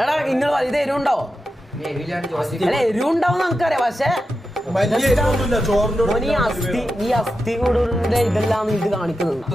എടാ നിങ്ങൾ ഇത് എരിവുണ്ടോ? അല്ല എരിവുണ്ടാവും നമുക്കറിയാം പക്ഷെ ഈ അസ്ഥി ഈ അസ്ഥി കൂടുതലിന്റെ ഇതെല്ലാം ഇത് കാണിക്കുന്നുണ്ട്.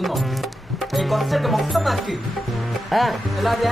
കുറച്ചൊക്കെ മൊത്തം നാക്ക് ഏ? അല്ലാതെ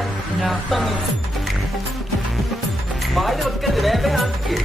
വായിൽ വെക്കരുത് വേഗം ആക്കി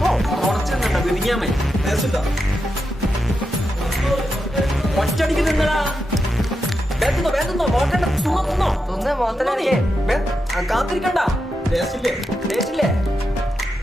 ഓ. വിരിഞ്ഞാമേ ടേസ്റ്റ് ഉണ്ടാ? വേഗത്തുന്നോ വേഗത്തുന്നോ നോക്കണ്ട തിന്നോ തിന്നോ തിന്ന് തിന്നോ ആ, കാത്തിരിക്കണ്ട. ടേസ്റ്റ് ഇല്ലേ ടേസ്റ്റില്ലേ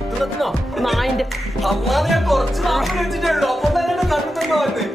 തിന്നോ തിന്നോ? നായിന്റെ അമ്മാതെ ഞാൻ കുറച്ച് നാട്ടിൽ വെച്ചിട്ടേ ഉള്ളൂ അപ്പൊ തന്നെ എന്നെ കണ്ടിട്ടുണ്ടോ വന്ന്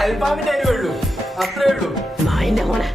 അൽഫാമിന്റെ അരി ഉള്ളൂ അത്രേ ഉള്ളൂ. നായിന്റെ മോനെ.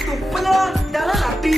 തുപ്പലടാ ഞാൻ തട്ടി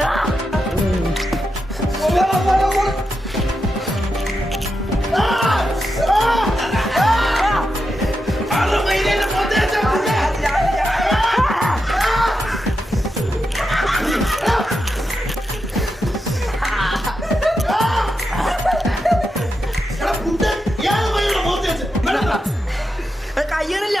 കയ്യണില്ല.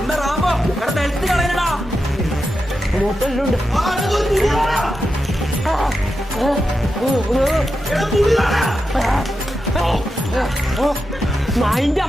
എന്താ റാമ്പോ? എടാ നിലത്ത് കളയണടാ.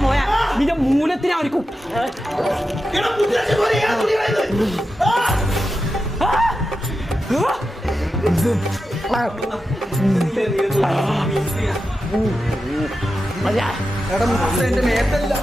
മോയ നിന്റെ മൂലത്തിനെ അവർക്കും മുത്ത് എന്റെ മേത്തല്ല.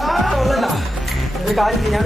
കാര്യം ഞാൻ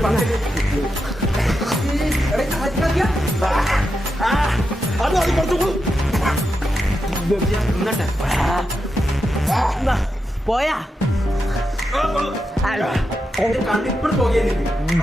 കളിക്കാ. അത് അത് തിന്നട്ടെ. പോയാ.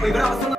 ഇവിടെ അവസ്ഥ